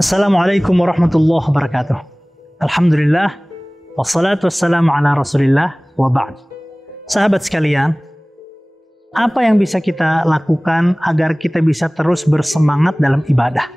Assalamualaikum warahmatullahi wabarakatuh. Alhamdulillah, wassalatu wassalamu ala rasulillah wa ba'd. Sahabat sekalian, apa yang bisa kita lakukan agar kita bisa terus bersemangat dalam ibadah?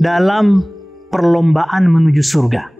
Dalam perlombaan menuju surga.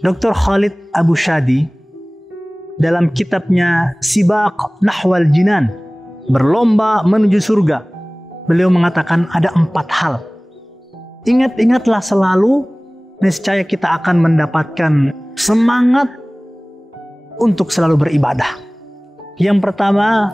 Dr. Khalid Abu Shadi dalam kitabnya Sibaq Nahwal Jinan, berlomba menuju surga. Beliau mengatakan ada empat hal Ingat-ingatlah selalu, niscaya kita akan mendapatkan semangat untuk selalu beribadah. Yang pertama,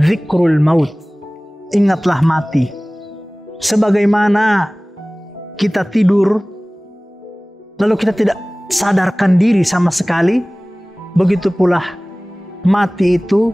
zikrul maut. Ingatlah mati. Sebagaimana kita tidur, lalu kita tidak sadarkan diri sama sekali, begitu pula mati itu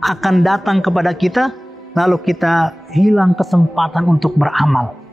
akan datang kepada kita, lalu kita hilang kesempatan untuk beramal.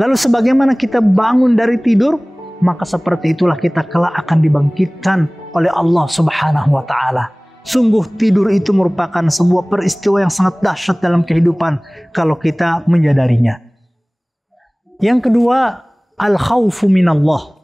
Lalu sebagaimana kita bangun dari tidur, maka seperti itulah kita kelak akan dibangkitkan oleh Allah Subhanahu wa taala. Sungguh tidur itu merupakan sebuah peristiwa yang sangat dahsyat dalam kehidupan kalau kita menyadarinya. Yang kedua, al-khaufu minallah.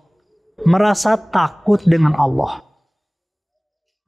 Merasa takut dengan Allah.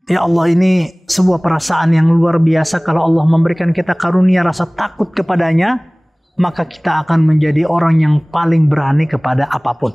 Ya Allah ini sebuah perasaan yang luar biasa kalau Allah memberikan kita karunia rasa takut kepadanya maka kita akan menjadi orang yang paling berani kepada apa pun.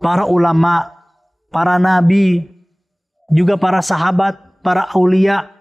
Para ulama, para nabi, juga para sahabat, para aulia,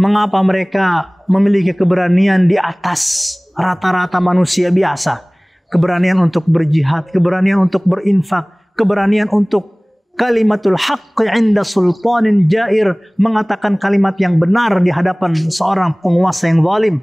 mengapa mereka memiliki keberanian di atas rata-rata manusia biasa? Keberanian untuk berjihad, keberanian untuk berinfak, keberanian untuk kalimatul haqqi inda sultanin jair mengatakan kalimat yang benar di hadapan seorang penguasa yang zalim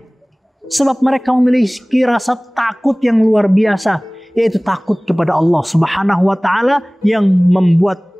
Sebab mereka memiliki rasa takut yang luar biasa, yaitu takut kepada Allah Subhanahu wa taala yang membuat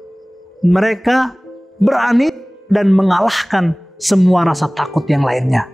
mereka berani dan mengalahkan semua rasa takut yang lainnya.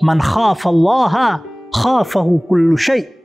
Man khafallaha khafahu kullu syai'.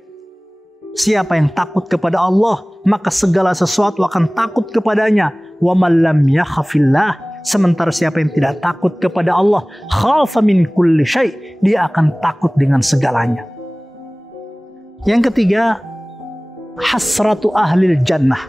Siapa yang takut kepada Allah, maka segala sesuatu akan takut kepadanya. Wa man lam yakhafillah Sementara siapa yang tidak takut kepada Allah, min kulli syai, dia akan takut dengan segalanya. Yang ketiga, hasratu ahlil jannah.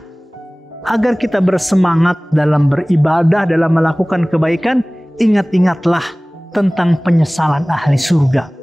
Agar kita bersemangat dalam beribadah, dalam melakukan kebaikan, ingat-ingatlah tentang penyesalan ahli surga.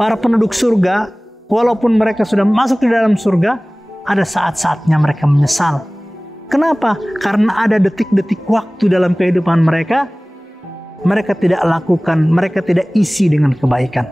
Para penduduk surga, walaupun mereka sudah masuk di dalam surga, ada saat-saatnya mereka menyesal Kenapa? Karena ada detik-detik waktu dalam kehidupan mereka, mereka tidak lakukan, mereka tidak isi dengan kebaikan.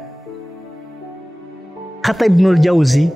Kata Ibnul Jauzi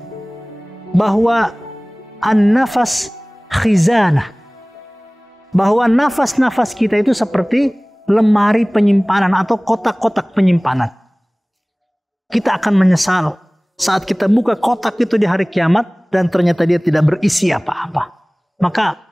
bahwa an-nafas khizanah. Bahwa nafas-nafas kita itu seperti lemari penyimpanan atau kotak-kotak penyimpanan. Kita akan menyesal saat kita buka kotak itu di hari kiamat dan ternyata dia tidak berisi apa-apa. Maka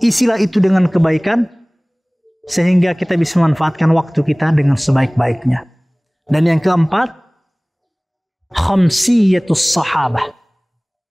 Isilah itu dengan kebaikan sehingga kita bisa memanfaatkan waktu kita dengan sebaik-baiknya. Dan yang keempat, khamsiyatus sahabah.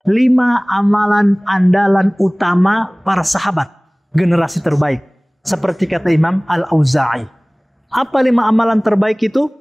Lima amalan andalan utama para sahabat, generasi terbaik. Seperti kata Imam Al-Auza'i. Apa lima amalan terbaik itu?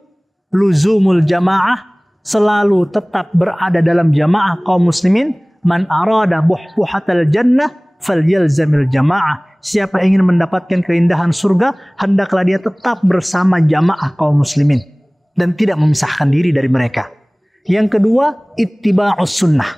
Luzumul jamaah, selalu tetap berada dalam jamaah kaum muslimin. Man arada buhbuhatal jannah, falyalzamil jamaah. Siapa ingin mendapatkan keindahan surga, hendaklah dia tetap bersama jamaah kaum muslimin dan tidak memisahkan diri dari mereka. Yang kedua, ittiba'us sunnah.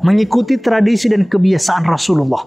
Mengikuti tradisi dan kebiasaan Rasulullah.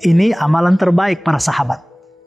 Ini amalan terbaik para sahabat.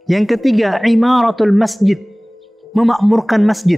Yang ketiga, imaratul masjid. Memakmurkan masjid.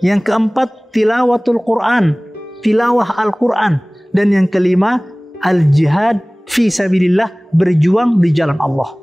Yang keempat, tilawatul Quran. Tilawah Al-Quran. Dan yang kelima, al-jihad fi sabilillah berjuang di jalan Allah.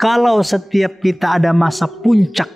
Kalau setiap kita ada masa puncak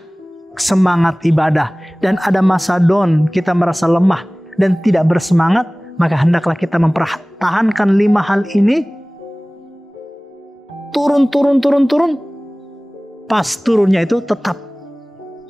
semangat ibadah dan ada masa down kita merasa lemah dan tidak bersemangat, maka hendaklah kita mempertahankan lima hal ini. Turun turun turun turun. Pas turunnya itu tetap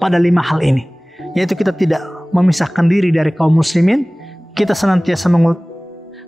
pada lima hal ini. Yaitu kita tidak memisahkan diri dari kaum muslimin. Kita senantiasa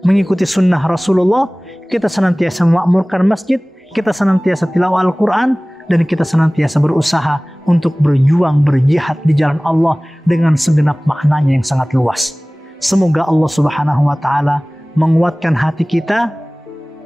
mengikuti sunnah Rasulullah, kita senantiasa memakmurkan masjid, kita senantiasa tilawah Al-Quran, dan kita senantiasa berusaha untuk berjuang berjihad di jalan Allah dengan segenap maknanya yang sangat luas. Semoga Allah Subhanahu wa taala menguatkan hati kita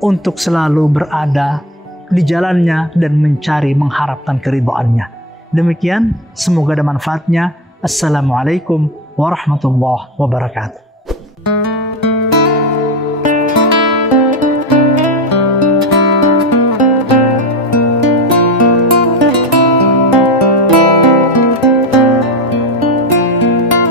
untuk selalu berada di jalannya dan mencari mengharapkan keridoannya. Demikian, semoga ada manfaatnya. Assalamualaikum warahmatullahi wabarakatuh.